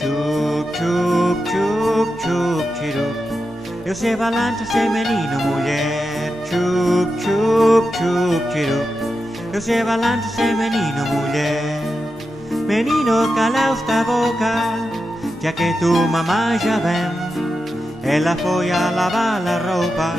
Chup, chup, chup, chup, chirup. Eu sei balança, sei menino, mulher. Chup, chup, chup, chirup. Eu sei balança, sei menino, mulher. Menino, cala esta boca, ya que tu mamá ya ven. Ella fue a lavar la ropa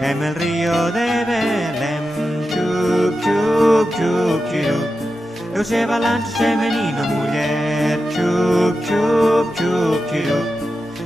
en el río de Belém. Chup, chup, chup, chirup. Eu sei balanço, sei menino, mulher. Chup, chup, chup.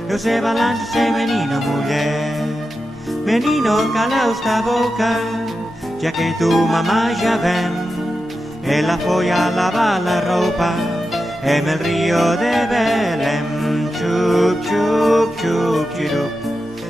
Eu sei balanço, sei menino, mulher. Menino, cala esta boca, ya que tu mamá ya ven. Ella fue a lavar la ropa en el río de Belém. Chup, chup, chup, chirup.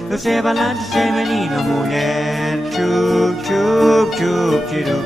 Eu sei balanço, sei menino, mulher. Chup, chup, chup, chirup.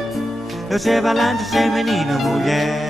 Eu sei balanço, sei menino, mulher.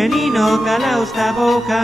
Menino, cala esta boca,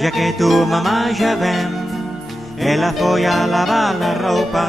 ya que tu mamá ya ven. Fue a lavar la ropa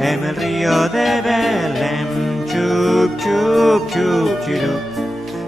en el río de Belém. Chup, chup, chup, chirup.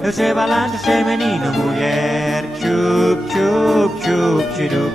Eu sei balanço, sei menino, mulher. Chup, chup, chup, chirup.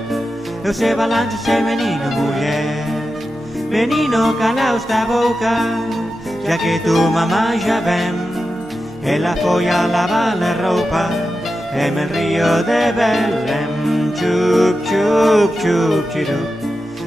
Eu sei balanço, sei menino, mulher. Menino, cala esta boca, ya que tu mamá ya ven. Ella fue a lavar la ropa en el río de Belém. Chup, chup, chup, chirup.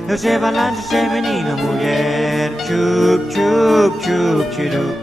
Eu sei balanço, sei menino, mulher. Chup, chup, chup, chirup.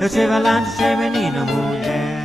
Eu sei balanço, sei menino, mulher.